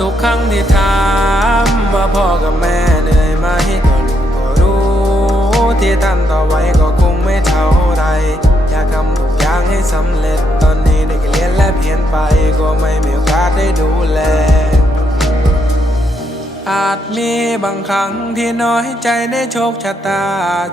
ทุกครั้งที่ถามว่าพ่อกับแม่เหนื่อยไหมก็ลูกก็รู้ ที่ท่านต่อไว้ก็คงไม่เท่าไรอยากทำทุกอย่างให้สำเร็จตอนนี้ได้เรียนและเพียนไปก็ไม่มีโอกาสได้ดูแล อาจมีบางครั้งที่น้อยใจในโชคชะตา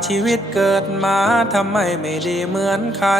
ชีวิตเกิดมาทำไมไม่ดีเหมือนใคร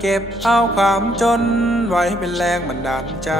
เก็บเอาความจนไว้เป็นแรงบันดาลใจ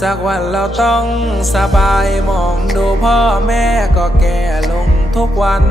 สักวันเราต้องสบายมองดูพ่อแม่ก็แก่ลงทุกวัน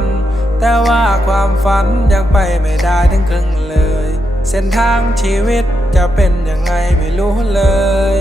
แต่ว่าความฝันยังไปไม่ได้ถึงครึ่งเลย เส้นทางชีวิตจะเป็นยังไงไม่รู้เลย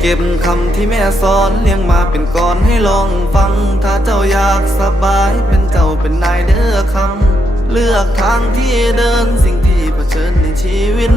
เก็บคำที่แม่สอนเลี้ยงมาเป็นก่อนให้ลองฟัง ถ้าเจ้าอยากสบายเป็นเจ้าเป็นนายเด้อคำเลือกทางที่เดินสิ่งที่เผชิญในชีวิต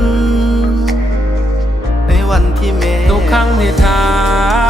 วันที่แม่ทุกครั้งที่ถา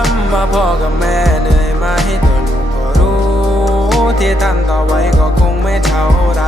มว่าพ่อกับแม่เหนื่อยไหมตัวลูกก็รู้ ที่ท่านต่อไว้ก็คงไม่เท่าไร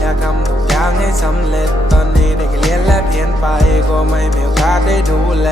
อยากทำทุกอย่างให้สำเร็จตอนนี้ได้เรียนและเพียนไปก็ไม่มีโอกาสได้ดูแล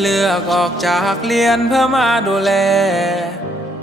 เลือกออกจากเรียนเพื่อมาดูแล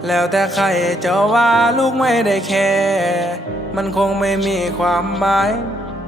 แล้วแต่ใครจะว่าลูกไม่ได้แคร์มันคงไม่มีความหมาย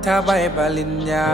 ถ้าใบปริญญา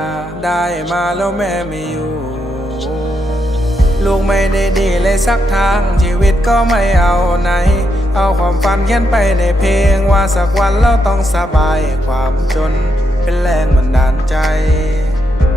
ได้มาแล้วแม่ไม่อยู่ ลูกไม่ได้ดีเลยสักทาง ชีวิตก็ไม่เอาไหน เอาความฝันเขียนไปในเพลงว่าสักวันเราต้องสบายความจนเป็นแรงบันดาลใจ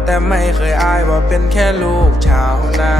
แต่ไม่เคยอายว่าเป็นแค่ลูกชาวนา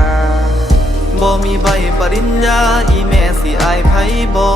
บ่มีใบปริญญาอีแม่สิอายไผบ่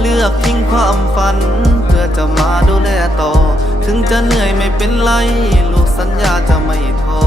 เลือกทิ้งความฝัน เพื่อจะมาดูแลต่อ ถึงจะเหนื่อยไม่เป็นไร ลูกสัญญาจะไม่ท้อ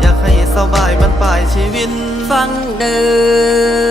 อยากให้สบายบรรปลายชีวิต ฟังเด้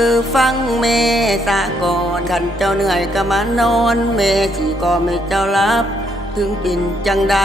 อฟังแม่สะก่อนขันเจ้าเหนื่อยก็มานอนแม่สิก็ไม่เจ้ารับ ถึงเป็นจังใด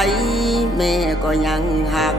แม่ก็ยังหัก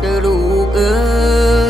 เดอลูกเอ้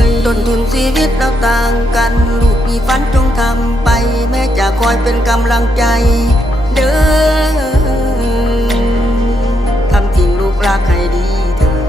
ยต้นทุนชีวิตเราต่างกัน ลูกมีฝันจงทำไป แม่จะคอยเป็นกำลังใจ เด้อทำจริงลูกรักให้ดีเถิด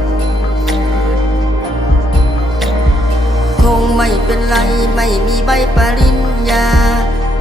คงไม่เป็นไรไม่มีใบปริญญา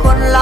คนเรา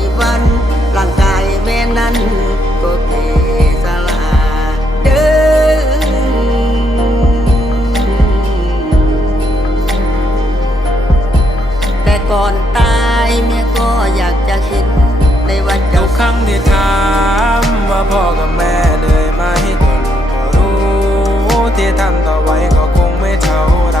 ที่ทำต่อไว้ก็คงไม่เท่าไร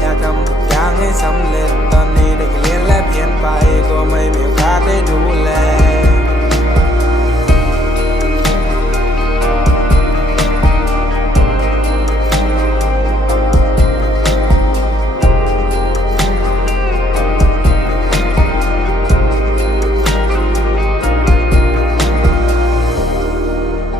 อยากทำทุกอย่างให้สำเร็จตอนนี้ได้เรียนและเพียนไปก็ไม่มีโอกาสได้